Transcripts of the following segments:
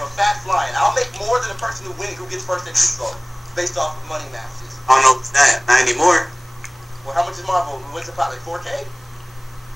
a fat flying. I'll make more than the person who wins, who gets first at Evo, based off of money matches. I don't know that. Not anymore. Well, how much is Marvel? What's the pot? Like 4K?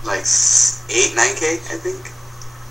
Like eight, nine k, I think.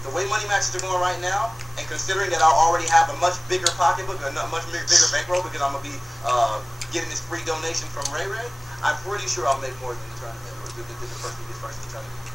The way money matches are going right now, and considering that I already have a much bigger pocketbook, a much bigger bankroll, because I'm gonna be uh, getting this free donation from Ray Ray, I'm pretty sure I'll make more than the tournament, or the, the, the person who gets first in the tournament.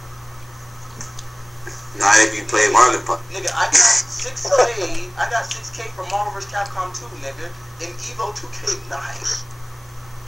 Not if you play Marlon Puck. Nigga, I got 6K, I got 6K from Marvel vs. Capcom 2, nigga, in Evo 2K9.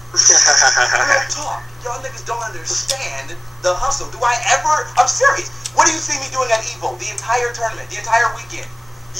Real talk. Y'all niggas don't understand the hustle. Do I ever? I'm serious. What do you see me doing at Evo the entire tournament, the entire weekend?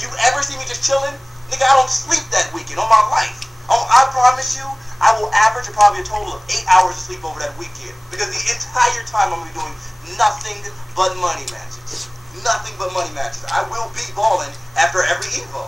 You ever see me just chilling? Nigga, I don't sleep that weekend on my life. Oh, I promise you, I will average probably a total of eight hours of sleep over that weekend. Because the entire time I'm gonna be doing nothing but money matches. Nothing but money matches. I will be balling after every Evo.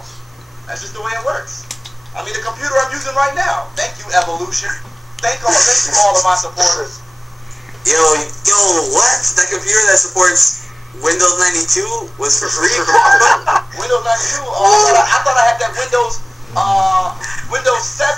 That's just the way it works. I mean, the computer I'm using right now. Thank you, Evolution. Thank all, thank you all of my supporters. Yo, yo, what? That computer that supports Windows 92 was for free? Windows 92. Oh, I, thought I, I thought I had that Windows uh Windows 7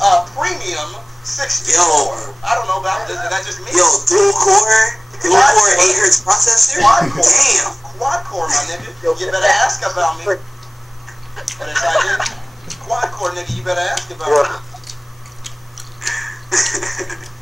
uh premium 64. Yo. I don't know about that. That just me. yo, dual core, dual Quad core core. 8 hertz processor? Quad core. Damn. Quad core, my nigga. You better ask about me. But it's like, quad core, nigga. You better ask about me.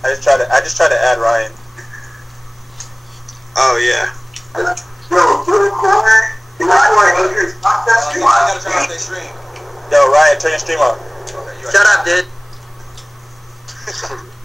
I just try to I just try to add Ryan. Oh yeah. Yo, dual core, dual core 8 hertz Uh, processor? you gotta turn off their stream. Yo, Ryan, turn your stream on. Okay, you Shut up, dude.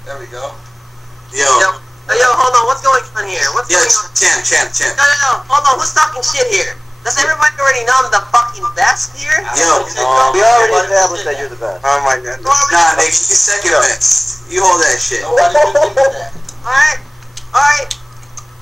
There we go. Yo, Yo, hey, yo, hold on. What's going on here? What's yo, champ, champ, champ. No, no, no. Hold on. Who's talking shit here? Does everybody already know I'm the fucking best here? Yo, Um, we already established that you're the best. Oh my goodness. Nah, nigga, you second best. You hold that shit. Nobody can give me that. Alright. Alright.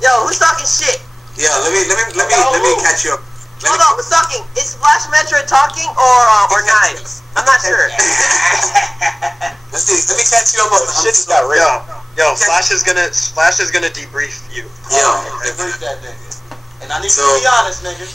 Yo, who's talking shit? Yo, let me, let me, let me, let me catch you up. Hold on, who's talking? Is Flash Metroid talking or uh, or Knives? I'm not sure. let's see, let me catch you up on the Shit just got real. Yo, yo, Flash is gonna Flash is gonna debrief you. Yo, Agree that nigga. And I need So- to be honest, nigga.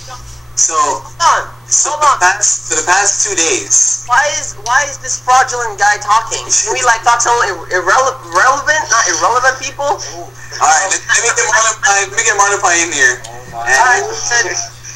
so, Hold on. so Hold on. past, for the past two days, Why is why is this fraudulent guy talking? Can we like talk to some irre- irrele- irrelevant, not irrelevant people? alright, let, let me get Marlon Pie, let me get Marlon Pie in here. Oh my Alright,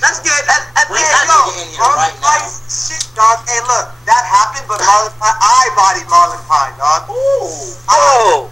that's good. At, at Bring least that I know. nigga in here right now. shit, dog. Hey, look, that happened, but Marlon Pine, I bodied Marlon Pine, dog. Ooh. Oh,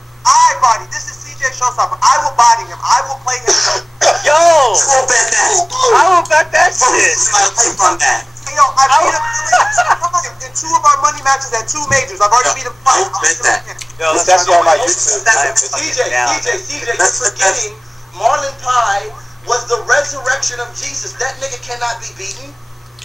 I body. This is CJ Showstopper. I will body him. I will play him. yo, I'll bet that. I will bet that shit. Focus my life on that. Hey, yo, I beat him in two of our money matches at two majors. I've already beat him twice. I'll bet that. Yo, This that's on my YouTube. That's- CJ, down. CJ, CJ, you're forgetting Marlon Pie was the resurrection of Jesus. That nigga cannot be beaten.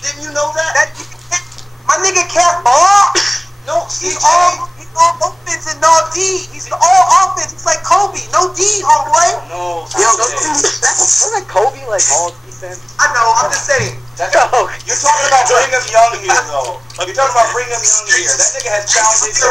Didn't you know that? That my nigga can't ball. No, He's CJ. all he's all offense and no D. He's all offense. He's like Kobe, no D, homeboy. Oh, no, Yo, CJ. that's, Wasn't Kobe like all defense? I know. I'm just saying. That's- oh, Yo, You're talking about Brigham Young here, though. Like, you're talking about Brigham Young here. That nigga has found his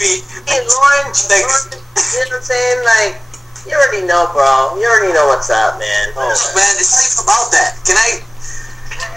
me. Hey, Lauren, Thanks. Lauren, you know what I'm saying? Like, you already know, bro. You already know what's up, man. Oh. Man, it's not even about that. Can I?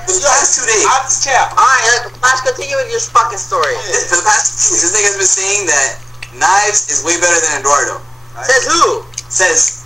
For the past two days, I'm champ. Alright, like, Flash, continue with your fucking story. this, for the past two days, this nigga's been saying that Knives is way better than Eduardo. Says who? Says,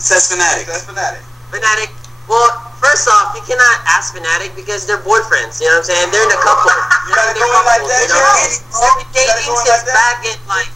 says Fanatiq. That's Fanatiq. Fanatiq. Well, first off, you cannot ask Fanatiq because they're boyfriends. You know what I'm saying? They're in a couple. You gotta They're go in like couples, that, you know? Jerry. They've been dating go in since like back in like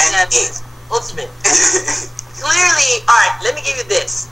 And yeah, he, Ultimate. Clearly, alright, let me give you this.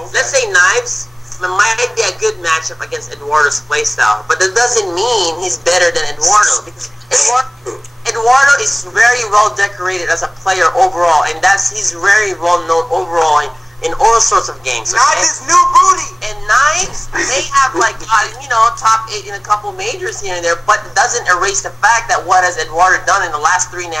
Let's say Knives might be a good matchup against Eduardo's playstyle, but that doesn't mean he's better than Eduardo because Eduardo, Eduardo is very well decorated as a player overall, and that's he's very well known overall in, in all sorts of games. Not okay? this new booty. And Knives, they have like uh, you know top eight in a couple majors here and there, but it doesn't erase the fact that what has Eduardo done in the last three and a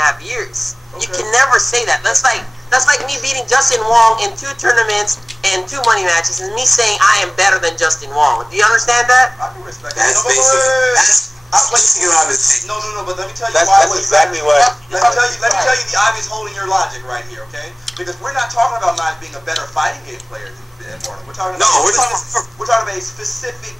half years. You can never say that. That's like that's like me beating Justin Wong in two tournaments and two money matches, and me saying I am better than Justin Wong. Do you understand that? I can respect that's that. No, but basically, wait, wait, wait. that's, that's basically what I was saying. No, no, no, but let me tell you That's, why that's was exactly what. Let me tell you. Let me tell you the obvious hole in your logic right here, okay? Because we're not talking about not being a better fighting game player than, Eduardo. We're talking. No, about we're talking specific- We're talking about a specific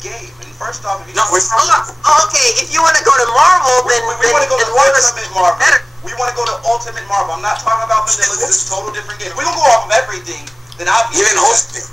game. And first off, if you No, we're Oh, okay, if you want to go to Marvel, then, we, we then want to go to Ultimate Marvel. better. We want to go to Ultimate Marvel. I'm not talking about vanilla. This is a total different game. If we don't go off of everything, then obviously. even Ultimate,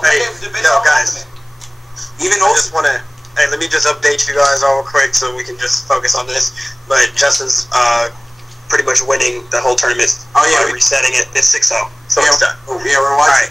Okay, Hey, debate yo, on guys. Ultimate. even I just want to. Hey, let me just update you guys all quick so we can just focus on this. But Justin's uh, pretty much winning the whole tournament. Oh, yeah, by resetting it. It's 6-0, so yeah, it's done. oh, yeah, we're All watching.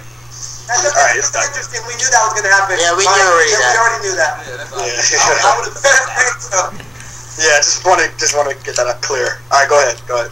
Right. That's, that's, Alright, it's that's done. interesting. We knew that was gonna happen. Yeah, we knew already Yeah, that. We already knew that. Yeah, Yeah. I, I would have. so, Yeah, just want to just want to get that up clear. All right, go ahead. Go ahead.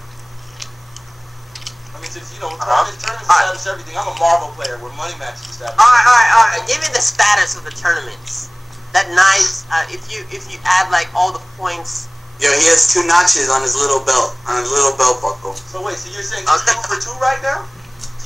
I mean, since you know, Uh-huh. tournaments, tournaments Alright. establish everything. I'm a Marvel player where money matches establish. Alright, alright, alright. Give me the status of the tournaments. That nice. Uh, if you if you add like all the points. Yo, he has two notches on his little belt, on his little belt buckle. So wait, so you're saying Okay. he's two for two right now?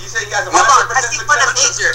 You say you guys are Hold on, 100% has he won a major?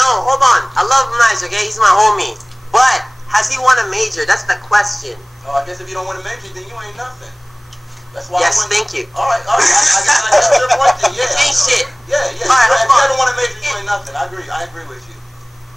No, hold on. I love him okay? He's my homie. But has he won a major? That's the question. Oh, I guess if you don't win a major, then you ain't nothing. That's why. Yes, thank you. All right, all right. I, I guess I guess your point then. Yeah. Ain't shit. Yeah, yeah. All right, if you haven't won a major, you ain't nothing. I agree. I agree with you.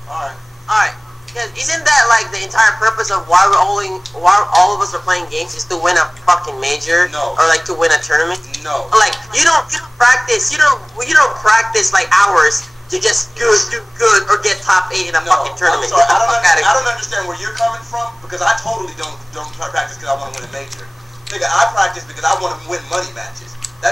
All right. Alright. Because isn't that like the entire purpose of why we're all in, why all of us are playing games is to win a fucking major No. or like to win a tournament? No. Like you don't you don't practice you don't you don't practice like hours to just good do good or get top eight in a No, fucking tournament. I'm sorry. I don't, under, I don't understand where you're coming from because I totally don't don't practice because I want to win a major. Nigga, I practice because I want to win money matches. That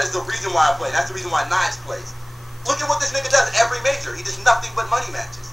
is the reason why I play. That's the reason why Knives plays. Look at what this nigga does every major. He does nothing but money matches.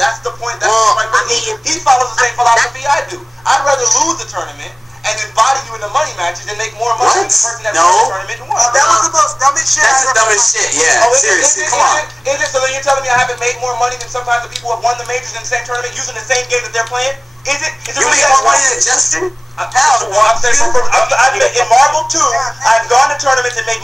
That's the point. That's Well, the right I he, mean- he follows the same philosophy I do. I'd rather lose the tournament and invite you in the money matches and make more money than the person that No. won the tournament and won. Uh, that was the most dumbest shit That's the dumbest shit. Yeah, Oh, is it, is seriously, it, come on. is it, is it, so then you're telling me I haven't made more money than sometimes the people who have won the majors in the same tournament using the same game that they're playing? Is it? Is it You really made more money than Justin? Hell, well, I'm saying from, I'm, I've been, in Marvel 2, I've gone to tournaments and made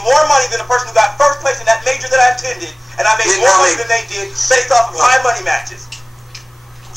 more money than the person who got first place in that major that I attended, and I made more money than they did based off of my money matches.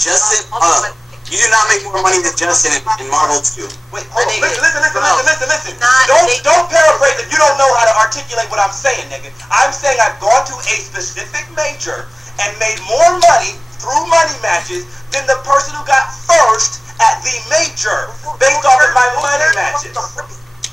Justin, Uh. You do not make more money than Justin in, in Marvel 2. Wait, hold on. Listen, listen, listen, bro. listen, listen, listen. Not Don't, don't paraphrase if you don't know how to articulate what I'm saying, nigga. I'm saying I've gone to a specific major and made more money through money matches than the person who got first at the major based off of my money matches.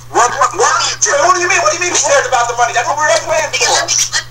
What, what, what Wait, what do you mean? What do you mean he cares about the money? That's what we're playing Nigga, for.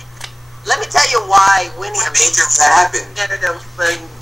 Let me tell you why winning a what major major happen? is better than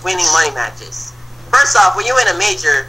winning money matches. First off, when you win a major,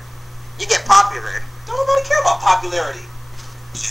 you get popular. Don't nobody care about popularity.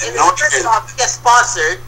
And No first cares. off, you get sponsored.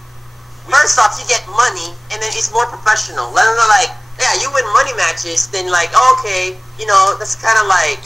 First off, you get money, and then it's more professional. Let them know, like, yeah, you win money matches, then like, okay, you know, that's kind of like,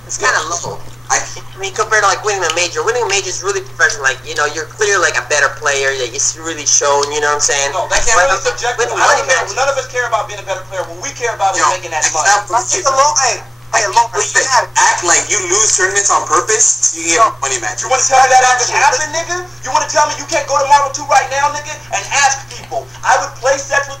it's kind of low. I, I mean, compared to like winning a major, winning a major is really professional. Like, you know, you're clearly like a better player. Like, it's really shown. You know what I'm saying? No, that's But really subjective. Winning I don't care. None of us care about being a better player. What we care about is making that money. example, That's just a low, hey, hey, low, listen, Fanatiq. act like you lose tournaments on purpose so you get money matches. You want to tell me that hasn't happened, nigga? You want to tell me you can't go to Marvel 2 right now, nigga, and ask people? I would play sets with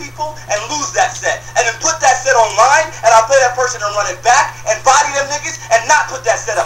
people and lose that set, and then put that set online, and I'll play that person and run it back, and body them niggas, and not put that set up myself.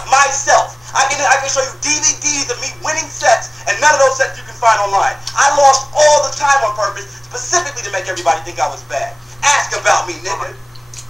I can I can show you DVDs of me winning sets, and none of those sets you can find online. I lost all the time on purpose, specifically to make everybody think I was bad. Ask about me, nigga.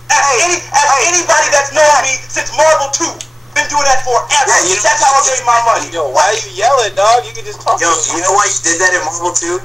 Ask Hey, any ask hey, anybody that's known me since Marvel 2. Been doing that forever. Yeah, you know- That's how I made my money. Yo, why are you yelling, dog? You can just talk Yo, to you know why you did that in Marvel 2?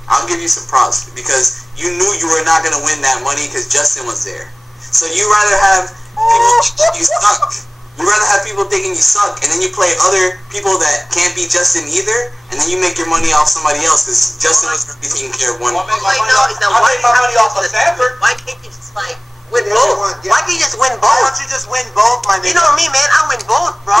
I'll give you some props because you knew you were not gonna win that money because Justin was there. So you rather have people you suck. You rather have people thinking you suck, and then you play other people that can't be Justin either, and then you make your money off somebody else because Justin was really taking care of one. Well, I made my money off, is I why made my money off of Sanford. Why can't you just like win Yeah, both? yeah, yeah. Why can't you just win Why both? don't you just win both, my You know me, man. I win both, bro.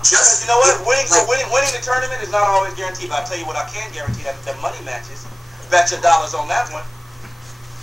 Because you know what? Winning, like, winning, winning the tournament is not always guaranteed. But I tell you what, I can guarantee that the money matches. Bet your dollars on that one.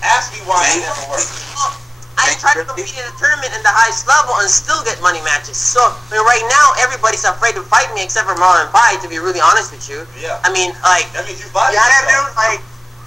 Ask me why it never worked. I tried to compete in a tournament in the highest level and still get money matches. So I mean, right now, everybody's afraid to fight me except for Marlon Pai. To be really honest with you, Yeah, I mean, like, that means you Yeah, that dude, like,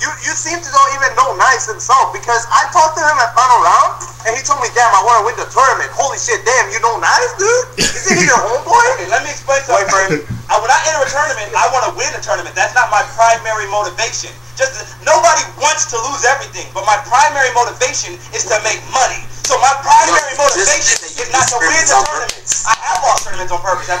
you, you seem to don't even know Nice himself because I talked to him at final round and he told me, damn, I want to win the tournament. Holy shit, damn, you know Nice, dude? Isn't he your homeboy? Okay, let me explain something. Boyfriend. I, when I enter a tournament, I want to win a tournament. That's not my primary motivation. Just nobody wants to lose everything, but my primary motivation is to make money. So my primary No, motivation is not to win tournaments the tournament. I have lost tournaments on purpose. Have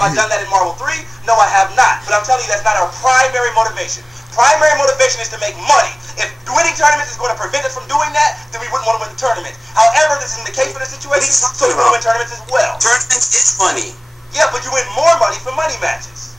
I done that in Marvel 3? No, I have not. But I'm telling you, that's not our primary motivation. Primary motivation is to make money. If winning tournaments is going to prevent us from doing that, then we wouldn't want to win the tournament. However, this isn't the case for the situation, What are you so we want to win tournaments as well. Tournaments is funny. Yeah, but you win more money for money matches.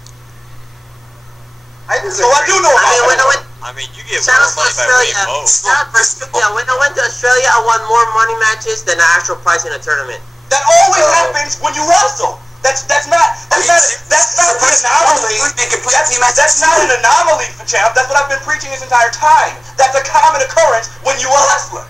I So I do know I mean, when I that. went, I mean, you get shout more out to money by winning both. Shout out Australia. When I went to Australia, I won more money matches than the actual prize in a tournament. That always happens when you wrestle. That's that's not that's not that's not an anomaly. That's, that's not an anomaly champ. That's what I've been preaching this entire time. That's a common occurrence when you a hustler.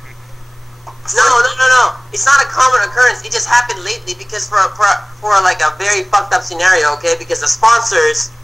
No, no, no, no. It's not a common occurrence. It just happened lately because for for for like a very fucked up scenario, okay? Because the sponsors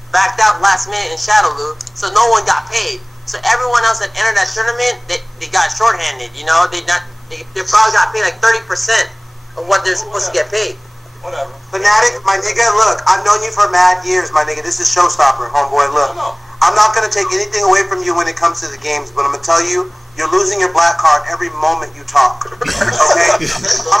backed out last minute in Shadowloo, so no one got paid. So everyone else that entered that tournament, they, they got shorthanded. You know, they not they, they probably got paid like thirty percent of what they're supposed to get paid. Whatever. Fanatiq, my nigga, look, I've known you for mad years, my nigga. This is showstopper, homeboy. Look, I'm not gonna take anything away from you when it comes to the games, but I'm gonna tell you, you're losing your black card every moment you talk. Okay? I'm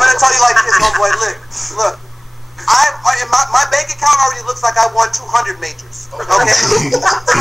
gonna tell you like this, homeboy. Look, look. I, I my, my bank account already looks like I won 200 majors. Okay? so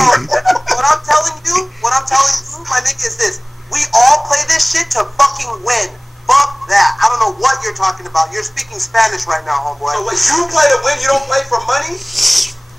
what I'm telling you, what I'm telling you, my nigga, is this: we all play this shit to fucking win. Fuck that. I don't know what you're talking about. You're speaking Spanish right now, homeboy. So when you play to win, you don't play for money.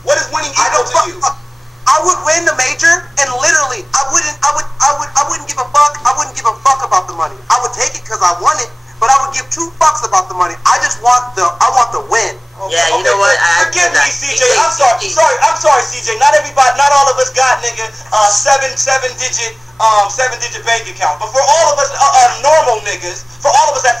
What is winning I equal don't to fuck. you? I would win the major, and literally, I wouldn't. I would. I would. I wouldn't give a fuck. I wouldn't give a fuck about the money. I would take it because I won it, but I would give two fucks about the money. I just want the. I want the win. Yeah, you know what? I Forgive me. CJ. I'm sorry. CJ. Sorry. I'm sorry, CJ. Not everybody. Not all of us got nigga uh, seven seven digit um seven digit bank account. But for all of us uh, uh, normal niggas, for all of us that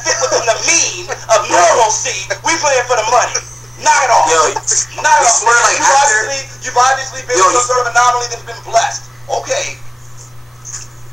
fit within the mean of normalcy, we playing for the money. Knock it off. Yo, Knock it off. swear, like, you've after- obviously you've obviously been Yo, some sort of anomaly that's been blessed. Okay.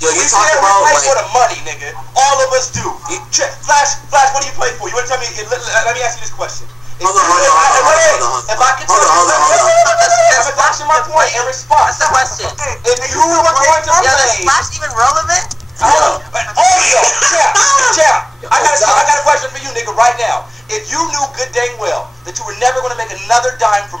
Yo, you talk play, about play for the money, nigga. All of us do. Ch- Flash, Flash, what do you play for? You want to tell me? Let, let- let me ask you this question. If Hold on, hold on, I- hold on, If I on, tell you- on. I'm attaching my point in response. That's the question. If you were going to Yo, is play, Splash even relevant? hold on, audio, oh, champ, champ. I got a, I got a question for you, nigga, right now. If you knew good dang well that you were never going to make another dime from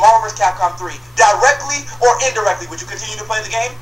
Marvel vs. Capcom 3, directly or indirectly, would you continue to play the game?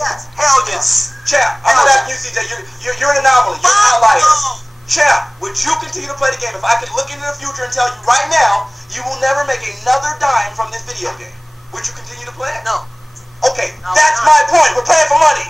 Yes. Hell yes. Champ, I'm not asking you, CJ. You're, you're, you're an anomaly. You're an outlier. Champ, would you continue to play the game? If I could look into the future and tell you right now, you will never make another dime from this video game. Would you continue to play it? No. Okay, No, that's my point. We're playing for money.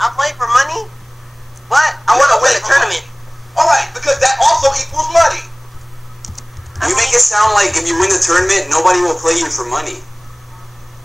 I'm playing for money, but I want to win a tournament. All right, because that also equals money. you make it sound like if you win the tournament, nobody will play you for money.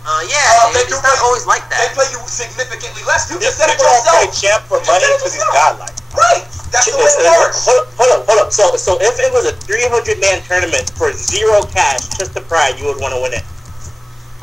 Uh, yeah, Uh, they do it's not play- always like that. They play you significantly less. You This just said it nigga don't play yourself. champ for You money because he's godlike. Right. That's the way it works. Hold up, hold up, hold up. So, so if it was a 300 man tournament for zero cash, just the pride, you would want to win it.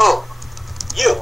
Who? You.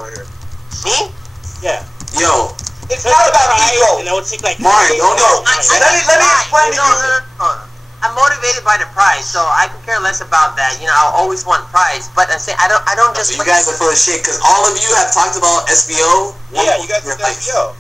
Me? Yeah. Yo, It's Just not about pride, ego. And it would take like. Mario, don't know. I, I Let me- let me explain to you. I'm motivated by the prize, so I can care less about that. You know, I always want prize, but I say I don't. I don't just. you guys are full of shit because all of you have talked about SBO. Yeah, you guys in your did life. SBO.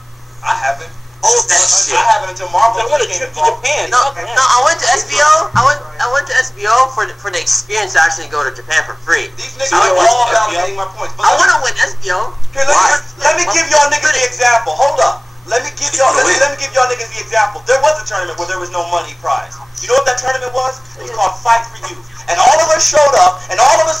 I haven't. Oh, that shit. I haven't until Marvel. I went a trip to along. Japan. No, no. I went to SBO. I went. I went to SBO for the, for the experience to actually go to Japan for free. These niggas So are you all want about getting my points. I want to win SBO. Here, let, Why? me, let me give y'all niggas the example. Hold up. Let me give y'all let let me give y'all niggas the example. There was a tournament where there was no money prize. You know what that tournament was? It was called Fight for You. And all of us showed up, and all of us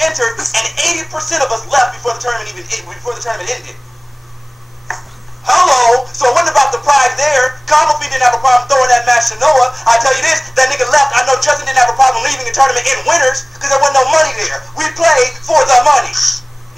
entered, and 80% of us left before the tournament even before the tournament ended. Hello. So it wasn't about the prize there. Combofiend didn't have a problem throwing that match to Noah. I tell you this, that nigga left. I know Justin didn't have a problem leaving the tournament in winners because there wasn't no money there. We played for the money.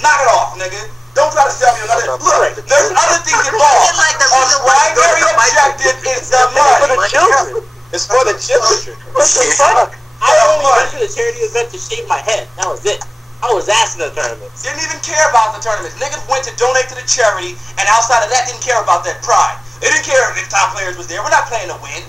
Knock it off, nigga. Don't try to sell me another. Look, there's other things involved. Like the Our reason why you go to primary objective is the For the children. It's for the children. What the fuck? I only went to the charity event to shave my head. That was it. I was asking the tournaments. Didn't even care about the tournaments. Niggas went to donate to the charity, and outside of that, didn't care about that pride. They didn't care if top players was there. We're not playing to win.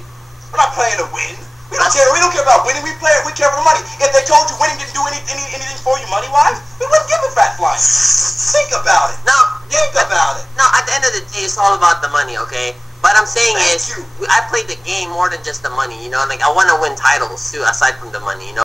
We're not playing to win. We don't care. We don't care about winning. We play. We care for the money. If they told you winning didn't do any, any anything for you money wise, we wouldn't give a fat flying. Think about it. No, Think about it. no. At the end of the day, it's all about the money, okay? But I'm saying Thank is, you. I played the game more than just the money, you know. Like I want to win titles too, aside from the money, you know.